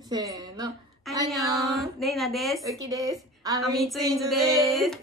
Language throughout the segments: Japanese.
せーの。アン。ニョン。レイナです。うきです。アアミツインズです。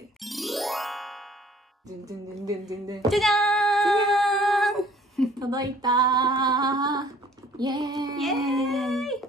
じゃじゃ届いたー。イエーイ。ーんイエーイ。っ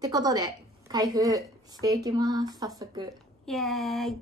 てことで開封していきます。早速。イエーイ。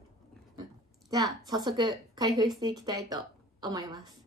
じゃあ早速開封していきたいと思います。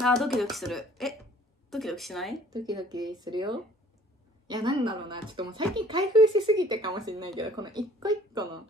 あードキドキする。えドキドキしない？ドキドキするよいやなんだろうな。ちょっともう最近開封しすぎてかもしれないけどこの一個一個の。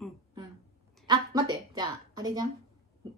うん。うん。あ待って。じゃああれじゃん。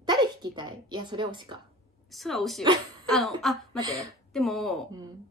誰引きたい？いやそれ推しか。そら惜しいよ。あのあ待って。でもうん。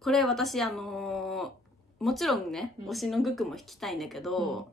これ私あのーもちろんね、うん。推しのグクも弾きたいんだけど、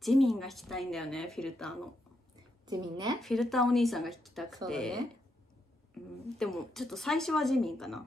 ジミンが弾きたいんだよねフィルターの。ジミンね。フィルターお兄さんが弾きたくて、ね。うん、でもちょっと最初はジミンかな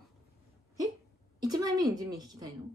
一枚目にジミン引きたいの？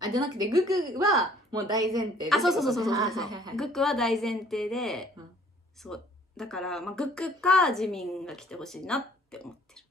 あじゃなくてグクはもう大前提であそうそうそうそうそうそう。グクは大前提で、うん。そう。だから、まあ、グクかジミンが来てほしいなって思ってる。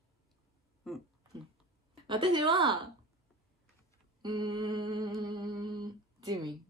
私はうーんジミン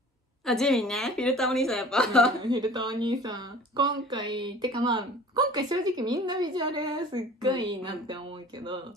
あジミンね。フィルターお兄さんやっぱ、うんフィルターお兄さん。今回てかまあ今回正直みんなビジュアルすっごいいいなって思うけど、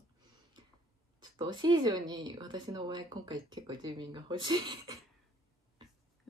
ちょっと推し以上に私の場合今回結構ジミンが欲しい。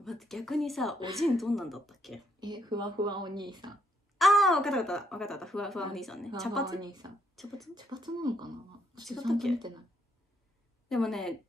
待って逆にさおじんどんなんだったっけ？えふわふわお兄さん。ああ分かった分かった。分かったふわふわお兄さんね、茶ふわふわお髪？兄さん。茶髪？茶髪なのかな？違ったっけ？でもね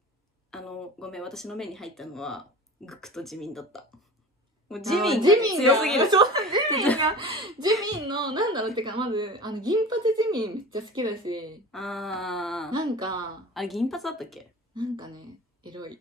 あのごめん私の目に入ったのはグクとジミンだったもうジミンが強すぎる。そうジミンが。ジミンのなんだろうってかまずあの銀髪ジミンめっちゃ好きだし。あー。なんかあれ銀髪だったっけ？なんかねエロい。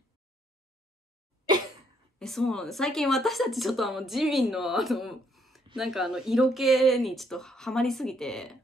えそう最近私たちちょっとあのジミンのあのなんかあの色気にちょっとハマりすぎて。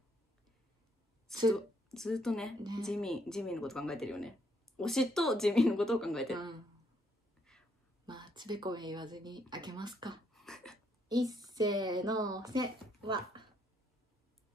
ずっとずっとねね。ジミンジミンのこと考えてるよね。推しとジミンのことを考えてる、うんまあつべこべ言わずに開けますか。一斉のせは。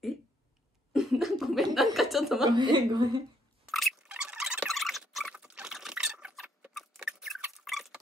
ごめんなんかちょっとご待って。めんごめん。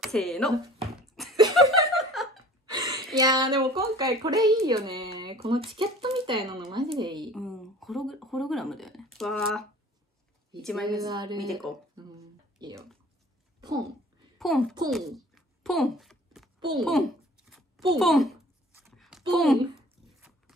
せーの。いやーでも今回これいいよね。このチケットみたいなのマジでいい。うん。ホログホログラムだよね。わあ1枚目見てこう。うん。いいよ。ポンポンポンポン。ポン。ポン。ポン。ポン。ポン。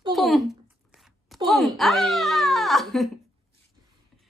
ポン。ポン。あー。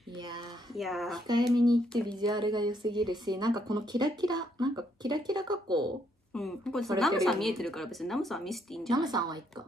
いやいやー。控えめに言ってビジュアルが良すぎるしなんかこのキラキラなんかキラキラ加工うん。これナムさん見えてるから別にナムさん見せていいんじゃない？ナムさんはいっか。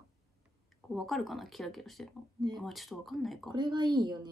これ分かるかな？キラキラしてるの。ね。あちょっと分かんないか。これがいいよね。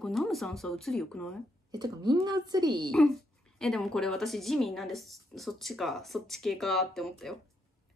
これナムさんさ映りよくない？えてかみんな映り えでもこれ私ジミンなんですそっちかそっち系かって思ったよ。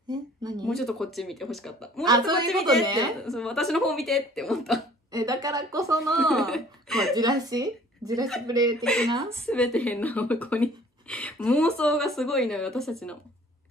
え何？もうちょっとこっち見てほしかった。もうちょあっとこっち見てって。そう私の方見てって思った。えだからこその まあじらし？じらしプレイ的な？全て変な方向に。妄想がすごいのよ私たちの。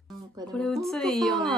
なんかこれ映りいいよね。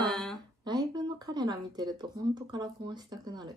ライブの彼ら見てるとほんとカラコンしたくなる。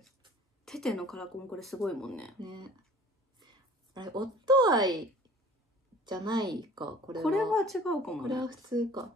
テテのカラコンこれすごいもんね。ね。あれ夫愛じゃないかこれは。これは違うかもね。これは普通か。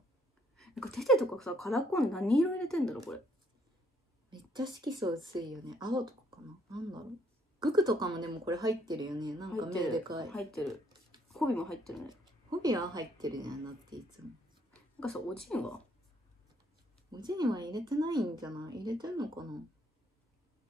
なんかテテとかさカラコン何色入れてんだろこれ。めっちゃ色素薄いよね。青とかかな。なんだろう。グクとかもでもこれ入ってるよね。なんか目でかい。入ってる。ホビも入ってるね。ホビは入ってるじゃんだっていつも。なんかさおじんは？おじには入れてないんじゃない？入れてんのかな？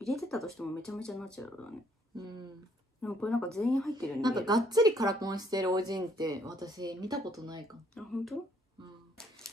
入れてたとしてもめちゃめちゃナチュラルだね。うんでもこれなんか全員入ってるよねなんかがっつりカラコンしてるおじんって私見たことないかも。あ本当？うん。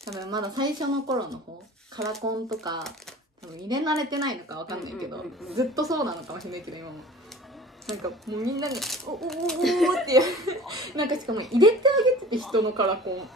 多分まだ最初の頃の方カラコンとか多分入れ慣れてないのかわかんないけど、うんうんうんうんずっとそうなのかもしれないけど今も。なんかもうみんなが「おおおおお」っていうなんかしかも入れてあげてて人のカラコン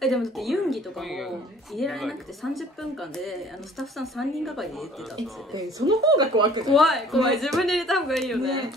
えでもだってユンギとかもうん入れられなくて30分間であのスタッフさん3人がかりで入れてたええその方が怖くない怖い怖い自分で入れた方がいいよね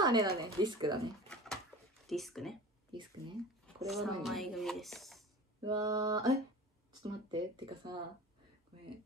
はあれだね。ディスクだね。ディスクね。ディスクね。これは3何枚組です。うわー。え？ちょっと待って。ってかさごめん。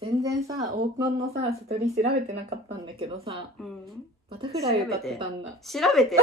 全然さ黄金のさ悟り調べてなかったんだけどさうん。バタフライ歌ってたんだ。調べて。バ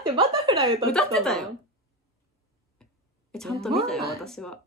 ってバタフライ歌ってたよ。えちゃんと見たよ私は。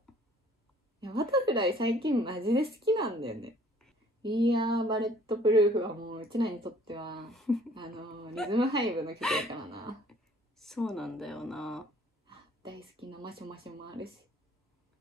いやバタフライ最近マジで好きなんだよね We are バレットプルーフはもううちらにとってはあのリズムハイブの曲やからな。そうなんだよな。大好きなマシュマシュもあるし。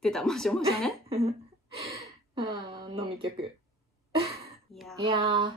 出たマシュマシュね。あー飲み曲。いやいやー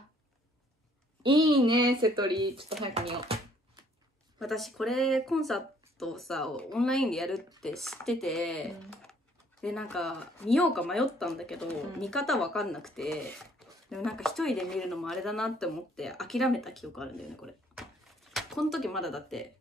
いいね瀬戸りちょっと早く見よう。私これコンサートをさオンラインでやるって知ってて、でなんか見ようか迷ったんだけど、ん。見方わかんなくてでもなんか一人で見るのもあれだなって思って諦めた記憶あるんだよねこれ。この時まだだって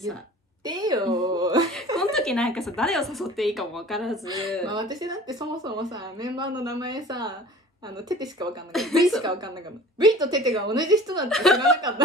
言っさでよ。この時なんかさ誰を誘っていいかも分からず。ー、まあ、私だってそもそもさメンバーの名前さあのテテしか分かんなかった。V しか分かんなかった。V とテテが同じ人なんて知らなかった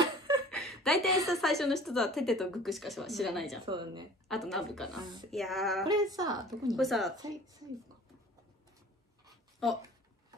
大体さ最初の人とはテテとグクしか知らないじゃん、そうだね。あとナブかな、うんいやー。これさどこにこれささい最後。かあ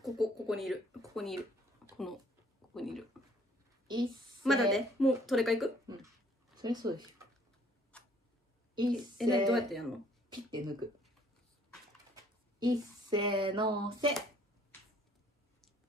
ここここにいる。ここにいる。このここにいる。一斉。まだね。もうトレカ行く？そりゃそうでしょ。一斉え何どうやってやるの？ピッて抜く。一斉のせ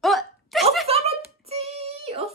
あおっ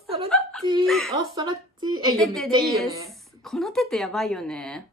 そろっちーおっそろっち。ーえテテめっちゃいいよね。ですこのテテやばいよね。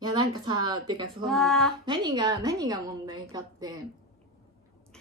いやなんかさっていうかそのわ何が何が問題かって。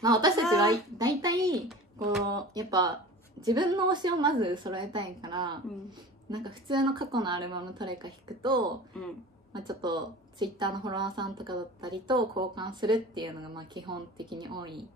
まあ私たちは大体こうやっぱ自分の推しをまず揃えたいからうん。なんか普通の過去のアルバムどれか弾くと、うん。まあ、ちょっとツイッターのフォロワーさんとかだったりと交換するっていうのがまあ基本的に多い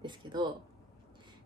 ですけど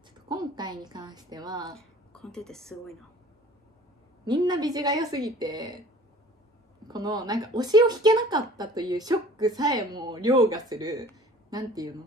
ちょっと今回に関してはこのテテすごいな。みんな美女が良すぎてこのなんか推しを弾けなかったというショックさえも凌駕するなんていうの？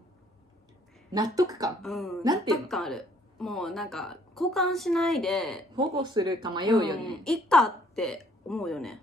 納得感。うん納得感ある。もうなんか交換しないで保護するか迷うよね、んいっかって思うよね。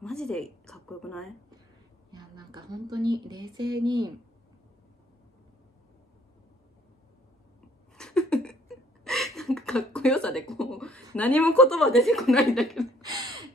マジでかっこよくない？いやなんか本当に冷静になんかかっこよさでこう何も言葉出てこないんだけど。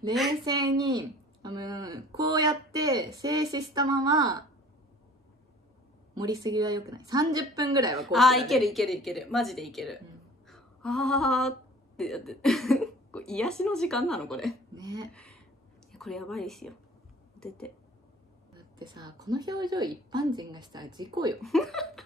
冷静にあのこうやって静止したまま盛りすぎはよくない。30分ぐらいはこうあーいけるいけるいける。マジでいける。うあーってやって。癒しの時間なのこれ。ね。やこれやばいですよ。出て。だってさこの表情一般人がしたら事故よ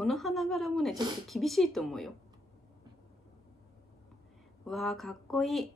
この花柄もねちょっと厳しいと思うよ。うわーかっこいい。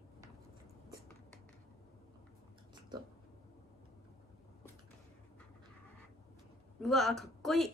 ちょっと。うわーかっこいい。ち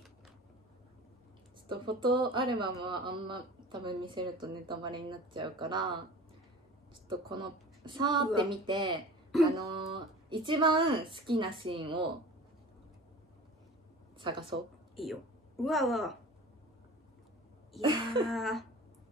ょっとフォトアルバムはあんま多分見せるとネタバレになっちゃうからちょっとこのさーって見てあのー一番好きなシーンを探そう。いいよ。うわうわいやー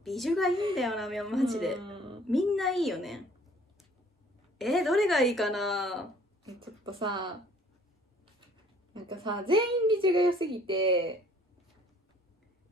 美女がいいんだよなマジで。うん。みんないいよね。えー、どれがいいかな？ちょっとさなんかさ全員美女が良すぎて。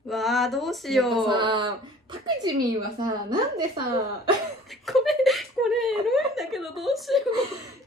うわーどうしなんようかさパクジミンはさなんでさ これこれエロいんだけどどうし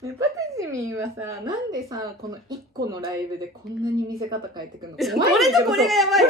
よ ねパクジミンはさなんでさこの1個のライブでこんなに見せ方変えてくるの？うこれとこれがやば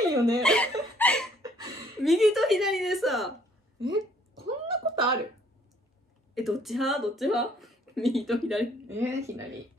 いよね右と左でさえこんなことある？えどっち派？どっち派？右と左。えー、左。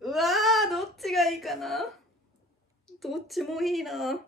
うわーどっちがいいかな？どっちもいいな。だ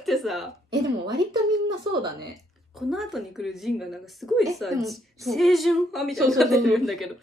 ってさえでも割とみんなそうだね。この後に来るジンがなんかすごいさえでもじそう。清純派みたいになってるんだけど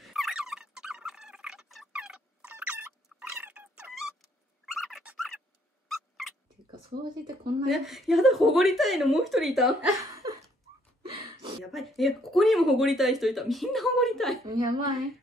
ていうか総じてこんなに、ねやだ保護りたいのもう一人いた。やばい。いやここにも保護りたい人いた。みんな保護りたい。やばい。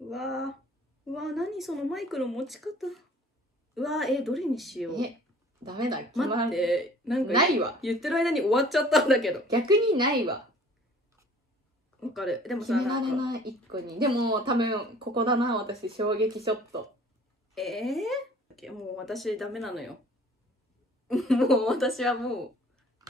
うわー。うわー何そのマイクの持ち方。うわーえどれにしよう。えダメだ。決ま待ってなんかないわ。言ってる間に終わっちゃったんだけど。逆にないわ。わかる。でも決さなんかめられない一個に。でも多分ここだな私。衝撃ショット。えー、けもう私ダメなのよ。もう私はもう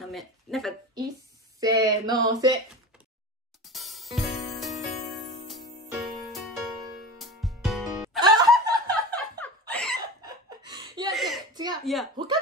ダメ。なんか一せーのせ。いや違う。いや。他のペー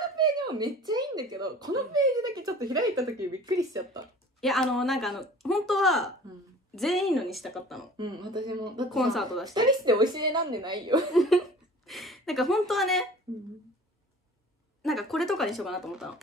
ジもめっちゃいいんだけどこのページだけちょっと開いた時びっくりしちゃった。いやあのなんかあの本当はうん、全員のにしたかったの。うん、私も。だってコンサートトだし二人して教えなんでないよ、なんか本当はねうん。なんかこれとかにしようかなと思ったの。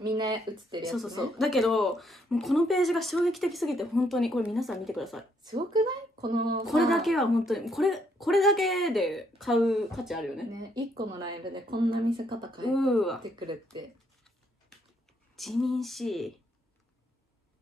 みんな映ってるやつ、ね、そうそうそう。だけどもうこのページが衝撃的すぎて本当にこれ皆さん見てください。すごくない？このこれだけは本当にこれこれだけで買う価値あるよね。ね一個のライブでこんな見せ方う変ーわ。えてくるって。自民 C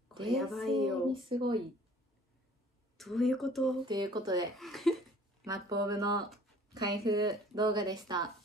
これやばいよ。冷静にすごい。どういうこと？ということで マップオブの開封動画でした。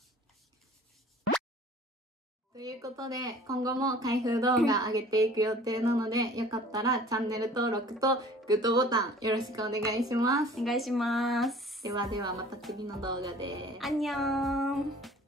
ということで今後も開封動画上げていく予定なのでよかったらチャンネル登録とグッドボタンよろしくお願いします。お願いします。ではではまた次の動画で。アンニョン